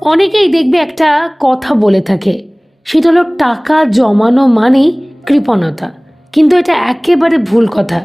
অনেকেই দেখবে একটা কথা বলে থাকে, সেটা হলো টাকা জমানো মানেই কৃপণতা। কিন্তু এটা একেবারে ভুল কথা।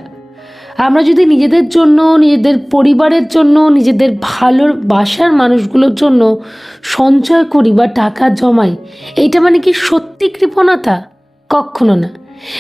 আমরা যদি নিজেদের জন্য, নিজেদের পরিবারের জন্য, নিজেদের ভালোবাসার মানুষগুলোর জন্য সঞ্চয় করি বা টাকা জমাই, এইটা মানে কি সত্যি কৃপণতা? কখনো না।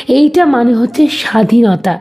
এইটা মানে হচ্ছে স্বাধীনতা।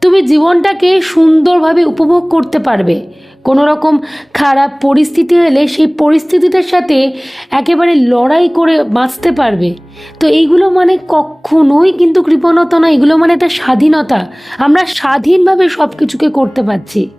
তুমি জীবনটাকে সুন্দরভাবে উপভোগ করতে পারবে। কোনো রকম খারাপ পরিস্থিতি এলে সেই পরিস্থিতিটার সাথে একেবারে লড়াই করে বাঁচতে পারবে। তো এইগুলো মানে কখনোই কিন্তু কৃপণতা না এগুলো মানে একটা স্বাধীনতা। আমরা স্বাধীনভাবে সব কিছুকে করতে পারছি।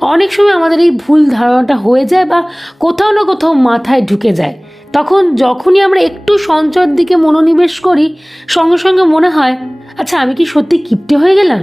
অনেক সময় আমাদের এই ভুল ধারণাটা হয়ে যায় বা কোথাও না কোথাও মাথায় ঢুকে যায়। তখন যখনই আমরা একটু সঞ্চয়ের দিকে মনোনিবেশ করি, সঙ্গে সঙ্গে মনে হয় আচ্ছা আমি কি সত্যি কিপ্টে হয়ে গেলাম?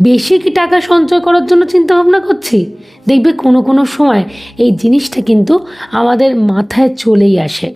বেশি কি টাকা সঞ্চয় করার জন্য চিন্তা ভাবনা করছি? দেখবে কোনো কোনো সময় এই জিনিসটা কিন্তু আমাদের মাথায় চলেই আসে।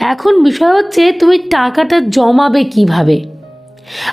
এখন বিষয় হচ্ছে তুমি টাকাটা জমাবে কীভাবে?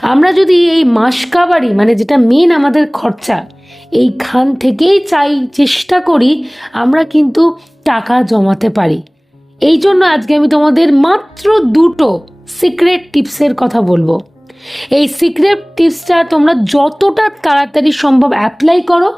আমরা যদি এই মাসকাবারি মানে যেটা মেন আমাদের খরচা, এইখান থেকেই চাই, চেষ্টা করি, আমরা কিন্তু টাকা জমাতে পারি। এই জন্য আজকে আমি তোমাদের মাত্র দুটো সিক্রেট টিপসের কথা বলব। এই সিক্রেট টিপসটা তোমরা যতটা তাড়াতাড়ি সম্ভব অ্যাপ্লাই করো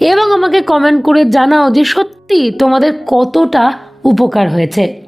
এবং আমাকে কমেন্ট করে জানাও যে সত্যি তোমাদের কতটা উপকার হয়েছে।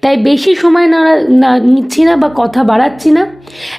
তাই বেশি সময় না না নিচ্ছি না বা কথা বাড়াচ্ছি না।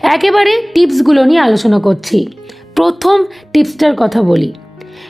একেবারে টিপসগুলো নিয়ে আলোচনা করছি। প্রথম টিপসটার কথা বলি।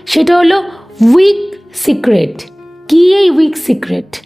সেটা হলো উইক সিক্রেট কী এই উইক সিক্রেট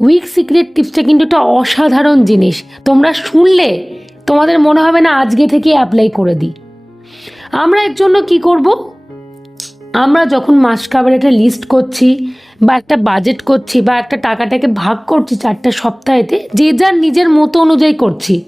উইক সিক্রেট টিপসটা কিন্তু একটা অসাধারণ জিনিস। তোমরা শুনলে তোমাদের মনে হবে না আজকে থেকে অ্যাপ্লাই করে দিই। আমরা এর জন্য কি করব? আমরা যখন মাস খাবার একটা লিস্ট করছি, বা একটা বাজেট করছি, বা একটা টাকাটাকে ভাগ করছি চারটা সপ্তাহেতে, যে যার নিজের মতো অনুযায়ী করছি।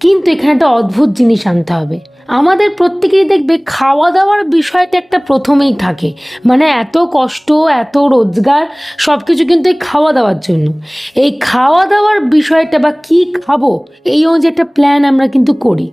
কিন্তু এখানে একটা অদ্ভুত জিনিস আনতে হবে। আমাদের প্রত্যেকেরই দেখবে খাওয়া দাওয়ার বিষয়টা একটা প্রথমেই থাকে। মানে এত কষ্ট, এত রোজগার সব কিছু কিন্তু এই খাওয়া দাওয়ার জন্য। এই খাওয়া দাওয়ার বিষয়টা বা কি খাব, এই অনুযায়ী একটা প্ল্যান আমরা কিন্তু করি।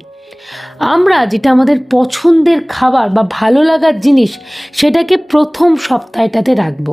আমরা যেটা আমাদের পছন্দের খাবার বা ভালো লাগার জিনিস, সেটাকে প্রথম সপ্তাহটাতে রাখব।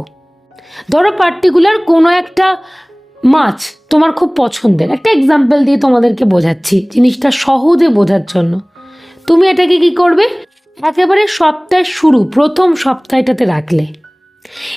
ধরো পার্টিকুলার কোনো একটা মাছ তোমার খুব পছন্দের। একটা এক্সাম্পল দিয়ে তোমাদেরকে বোঝাচ্ছি, জিনিসটা সহজে বোঝার জন্য। তুমি এটাকে কি করবে? একেবারে সপ্তাহের শুরু, প্রথম সপ্তাহটাতে রাখলে।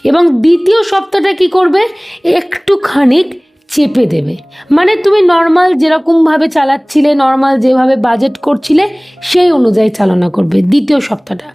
এবং দ্বিতীয় সপ্তাহটা কি করবে? একটুখানি চেপে দেবে। মানে তুমি নর্মাল যেরকমভাবে চালাচ্ছিলে নর্মাল যেভাবে বাজেট করছিলে, সেই অনুযায়ী চালনা করবে দ্বিতীয় সপ্তাহটা।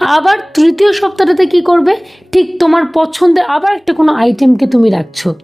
আবার তৃতীয় সপ্তাহটাতে কি করবে? ঠিক তোমার পছন্দের আবার একটা কোনো আইটেমকে তুমি রাখছো।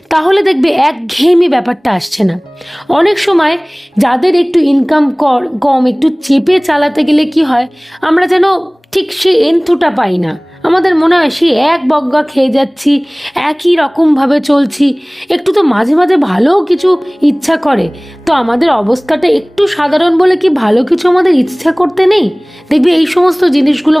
তাহলে দেখবে একঘেয়েমি ব্যাপারটা আসছে না। অনেক সময় যাদের একটু ইনকাম কর, কম, একটু চেপে চালাতে গেলে কি হয়, আমরা যেন ঠিক সে এন্থুটা পাই না। আমাদের মনে হয় সে এক বজ্ঞা খেয়ে যাচ্ছি, একই রকমভাবে চলছি। একটু তো মাঝে মাঝে ভালোও কিছু ইচ্ছা করে। তো আমাদের অবস্থাটা একটু সাধারণ বলে কি ভালো কিছু আমাদের ইচ্ছা করতে নেই? দেখবে এই সমস্ত জিনিসগুলো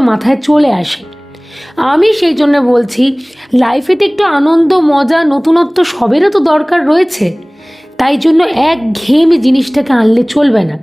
মাথায় চলে আসে। আমি সেই জন্য বলছি লাইফেতে একটু আনন্দ, মজা, নতুনত্ব সবেরও তো দরকার রয়েছে। তাই জন্য এক ঘেয়েমি জিনিসটাকে আনলে চলবে না।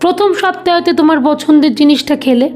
প্রথম সপ্তাহতে তোমার পছন্দের জিনিসটা খেলে,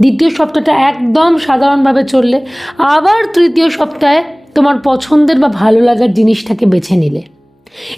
দ্বিতীয় সপ্তাহটা একদম সাধারণভাবে চললে, আবার তৃতীয় সপ্তাহে তোমার পছন্দের বা ভালো লাগার জিনিসটাকে বেছে নিলে।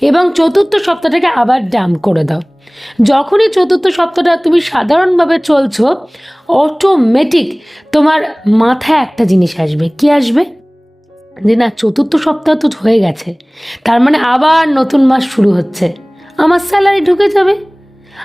এবং চতুর্থ সপ্তাহটাকে আবার ডাম করে দাও। যখনই চতুর্থ সপ্তাহটা তুমি সাধারণভাবে চলছো অটোমেটিক তোমার মাথায় একটা জিনিস আসবে। কি আসবে? যে না, চতুর্থ সপ্তাহ তো হয়ে গেছে। তার মানে আবার নতুন মাস শুরু হচ্ছে। আমার স্যালারি ঢুকে যাবে।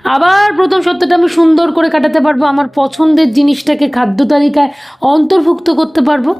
আবার প্রথম সপ্তাহটা আমি সুন্দর করে কাটাতে পারব, আমার পছন্দের জিনিসটাকে খাদ্য তালিকায় অন্তর্ভুক্ত করতে পারব।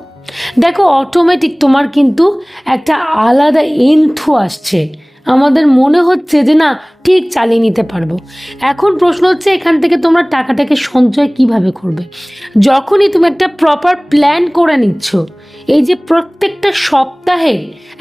দেখো অটোমেটিক তোমার কিন্তু একটা আলাদা এন্থু আসছে। আমাদের মনে হচ্ছে যে না, ঠিক চালিয়ে নিতে পারব। এখন প্রশ্ন হচ্ছে, এখান থেকে তোমরা টাকাটাকে সঞ্চয় কীভাবে করবে? যখনই তুমি একটা প্রপার প্ল্যান করে নিচ্ছ, এই যে প্রত্যেকটা সপ্তাহে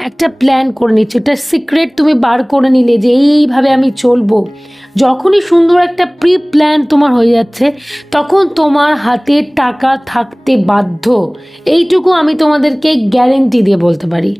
একটা প্ল্যান করে নিচ্ছ, একটা সিক্রেট তুমি বার করে নিলে যে এইভাবে আমি চলবো যখনই সুন্দর একটা প্রি প্ল্যান তোমার হয়ে যাচ্ছে, তখন তোমার হাতে টাকা থাকতে বাধ্য। এইটুকু আমি তোমাদেরকে গ্যারেন্টি দিয়ে বলতে পারি।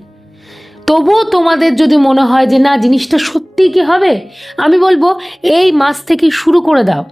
তবুও তোমাদের যদি মনে হয় যে না, জিনিসটা সত্যিই কি হবে, আমি বলব এই মাস থেকে শুরু করে দাও।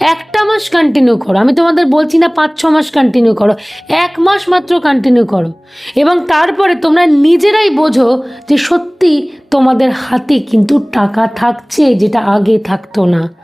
একটা মাস কন্টিনিউ করো। আমি তোমাদের বলছি না পাঁচ, ছ মাস কন্টিনিউ করো। এক মাস মাত্র কন্টিনিউ করো। এবং তারপরে তোমরা নিজেরাই বোঝো যে সত্যি তোমাদের হাতে কিন্তু টাকা থাকছে যেটা আগে থাকতো না।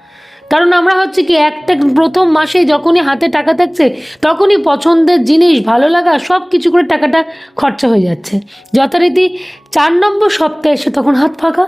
কারণ আমরা হচ্ছে কি একটা প্রথম মাসে যখনই হাতে টাকা থাকছে, তখনই পছন্দের জিনিস, ভালো লাগা সব কিছু করে টাকাটা খরচা হয়ে যাচ্ছে। যথারীতি চার নম্বর সপ্তাহে এসে তখন হাত ফাঁকা।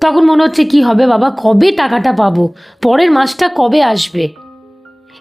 তখন মনে হচ্ছে কি হবে বাবা, কবে টাকাটা পাবো? পরের মাসটা কবে আসবে?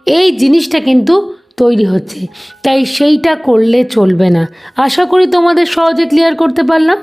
এই জিনিসটা কিন্তু তৈরি হচ্ছে। তাই সেইটা করলে চলবে না। আশা করি তোমাদের সহজে ক্লিয়ার করতে পারলাম।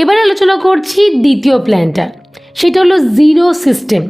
এবার আলোচনা করছি দ্বিতীয় প্ল্যানটা সেটা হলো জিরো সিস্টেম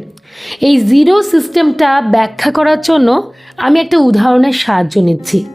এই জিরো সিস্টেমটা ব্যাখ্যা করার জন্য আমি একটা উদাহরণের সাহায্য নিচ্ছি।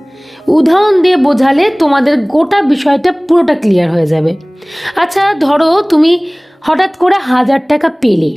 উদাহরণ দিয়ে বোঝালে তোমাদের গোটা বিষয়টা পুরোটা ক্লিয়ার হয়ে যাবে। আচ্ছা ধরো তুমি হঠাৎ করে হাজার টাকা পেলে।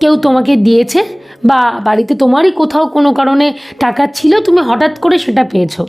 কেউ তোমাকে দিয়েছে বা বাড়িতে তোমারই কোথাও কোনো কারণে টাকা ছিল, তুমি হঠাৎ করে সেটা পেয়েছ।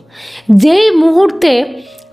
যেই মুহূর্তে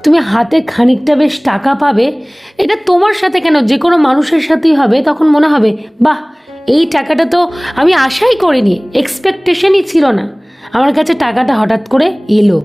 তুমি হাতে খানিকটা বেশ টাকা পাবে, এটা তোমার সাথে কেন? যে কোনো মানুষের সাথেই হবে, তখন মনে হবে, বাহ, এই টাকাটা তো আমি আশাই করিনি এক্সপেকটেশনই ছিল না। আমার কাছে টাকাটা হঠাৎ করে এলো।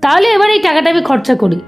তাহলে এবার এই টাকাটা আমি খরচা করি।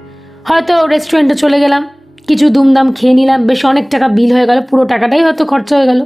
হয়তো রেস্টুরেন্টে চলে গেলাম, কিছু দুমদাম খেয়ে নিলাম, বেশ অনেক টাকা বিল হয়ে গেল, পুরো টাকাটাই হয়তো খরচা হয়ে গেল।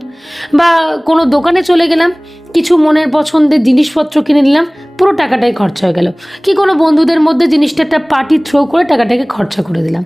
বা কোনো দোকানে চলে গেলাম, কিছু মনের পছন্দের জিনিসপত্র কিনে নিলাম পুরো টাকাটাই খরচা হয়ে গেল। কি কোনো বন্ধুদের মধ্যে জিনিসটা একটা পার্টি থ্রো করে টাকাটাকে খরচা করে দিলাম।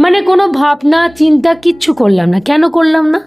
মানে কোনো ভাবনা, চিন্তা কিচ্ছু করলাম না। কেন করলাম না?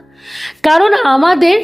কারণ আমাদের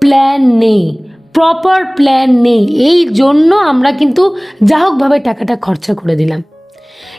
প্ল্যান নেই। প্রপার প্ল্যান নেই। এই জন্য আমরা কিন্তু যা হোকভাবে টাকাটা খরচা করে দিলাম।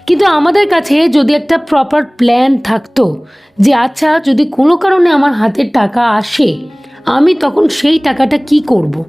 কিন্তু আমাদের কাছে যদি একটা প্রপার প্ল্যান থাকতো যে আচ্ছা যদি কোনো কারণে আমার হাতে টাকা আসে, আমি তখন সেই টাকাটা কি করব।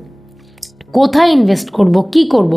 কোথায় ইনভেস্ট করব, কি করব।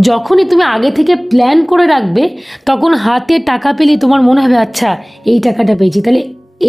যখনই তুমি আগে থেকে প্ল্যান করে রাখবে, তখন হাতে টাকা পেলে তোমার মনে হবে আচ্ছা এই টাকাটা পেয়েছি তাহলে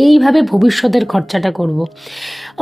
এইভাবে ভবিষ্যতের খরচাটা করব।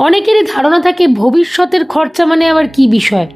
অনেকেরই ধারণা থাকে, ভবিষ্যতের খরচা মানে আবার কি বিষয়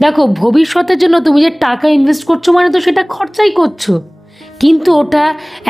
দেখো, ভবিষ্যতের জন্য তুমি যে টাকা ইনভেস্ট করছ মানে তো সেটা খরচাই করছ কিন্তু ওটা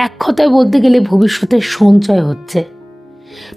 এক কথায় বলতে গেলে ভবিষ্যতের সঞ্চয় হচ্ছে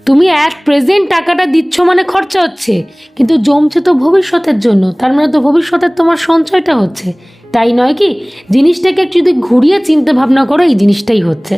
তুমি এক প্রেজেন্ট টাকাটা দিচ্ছ মানে খরচা হচ্ছে, কিন্তু জমছে তো ভবিষ্যতের জন্য, তার মানে তো ভবিষ্যতের তোমার সঞ্চয়টা হচ্ছে। তাই নয় কি? জিনিসটাকে একটু যদি ঘুরিয়ে চিন্তা ভাবনা করো, এই জিনিসটাই হচ্ছে।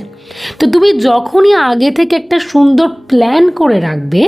তো তুমি যখনই আগে থেকে একটা সুন্দর প্ল্যান করে রাখবে,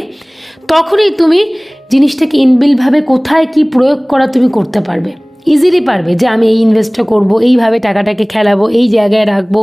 তখনই তুমি জিনিসটাকে ইনবিলভাবে কোথায় কি প্রয়োগ করা তুমি করতে পারবে। ইজিলি পারবে যে আমি এই ইনভেস্টটা করব, এইভাবে টাকাটাকে খেলাবো, এই জায়গায় রাখব।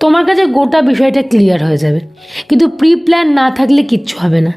তোমার কাছে গোটা বিষয়টা ক্লিয়ার হয়ে যাবে। কিন্তু প্রি প্ল্যান না থাকলে কিচ্ছু হবে না।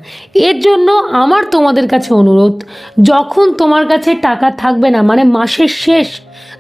এর জন্য আমার তোমাদের কাছে অনুরোধ, যখন তোমার কাছে টাকা থাকবে না মানে মাসের শেষ,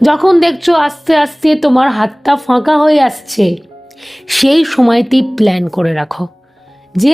যখন দেখছ আস্তে আস্তে তোমার হাতটা ফাঁকা হয়ে আসছে, সেই সময়তেই প্ল্যান করে রাখো। যে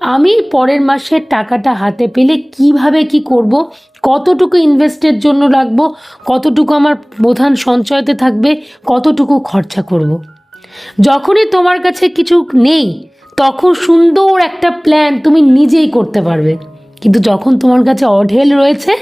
আমি পরের মাসে টাকাটা হাতে পেলে কীভাবে কি করব, কতটুকু ইনভেস্টের জন্য রাখব কতটুকু আমার প্রধান সঞ্চয়তে থাকবে, কতটুকু খরচা করব। যখনই তোমার কাছে কিছু নেই, তখন সুন্দর একটা প্ল্যান তুমি নিজেই করতে পারবে। কিন্তু যখন তোমার কাছে অঢেল রয়েছে,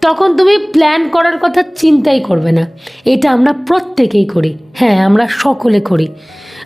তখন তুমি প্ল্যান করার কথা চিন্তাই করবে না। এটা আমরা প্রত্যেকেই করি। হ্যাঁ আমরা সকলে করি।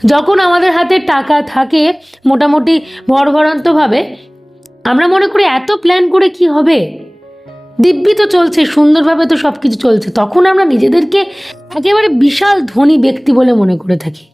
যখন আমাদের হাতে টাকা থাকে, মোটামুটি ভরভরান্তভাবে, আমরা মনে করি, এত প্ল্যান করে কি হবে? দিব্যি তো চলছে, সুন্দরভাবে তো সব কিছু চলছে। তখন আমরা নিজেদেরকে একেবারে বিশাল ধনী ব্যক্তি বলে মনে করে থাকি।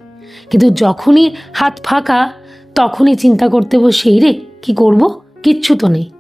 কিন্তু যখনই হাত ফাঁকা, তখনই চিন্তা করতে বসে "এই রে, কি করব? কিচ্ছু তো নেই।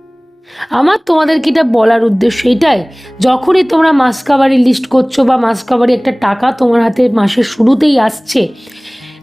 আমার তোমাদেরকে এটা বলার উদ্দেশ্য এটাই, যখনই তোমরা মাস কাবারি লিস্ট করছ বা মাস কাবারি একটা টাকা তোমার হাতে মাসের শুরুতেই আসছে,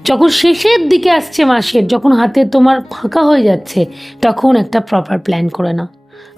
যখন শেষের দিকে আসছে মাসের, যখন হাতে তোমার ফাঁকা হয়ে যাচ্ছে, তখন একটা প্রপার প্ল্যান করে নাও।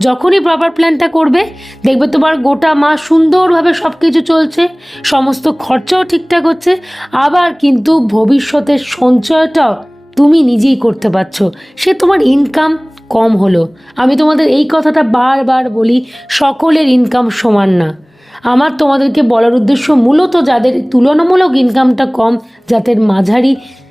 যখনই প্রপার প্ল্যানটা করবে, দেখবে তোমার গোটা মাস সুন্দরভাবে সব কিছু চলছে, সমস্ত খরচাও ঠিকঠাক হচ্ছে, আবার কিন্তু ভবিষ্যতের সঞ্চয়টাও তুমি নিজেই করতে পারছ। সে তোমার ইনকাম কম হলো। আমি তোমাদের এই কথাটা বারবার বলি, সকলের ইনকাম সমান না। আমার তোমাদেরকে বলার উদ্দেশ্য মূলত যাদের তুলনামূলক ইনকামটা কম, যাদের মাঝারি,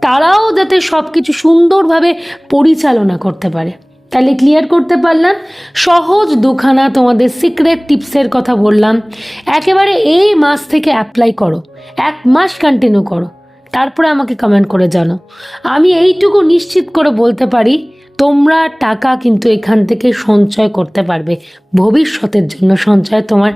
তারাও যাতে সব কিছু সুন্দরভাবে পরিচালনা করতে পারে। তাহলে ক্লিয়ার করতে পারলাম? সহজ দুখানা তোমাদের সিক্রেট টিপসের কথা বললাম। একেবারে এই মাস থেকে অ্যাপ্লাই করো। এক মাস কন্টিনিউ করো। তারপরে আমাকে কমেন্ট করে জানো। আমি এইটুকু নিশ্চিত করে বলতে পারি, তোমরা টাকা কিন্তু এখান থেকে সঞ্চয় করতে পারবে। ভবিষ্যতের জন্য সঞ্চয় তোমার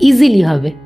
ইজিলি হবে।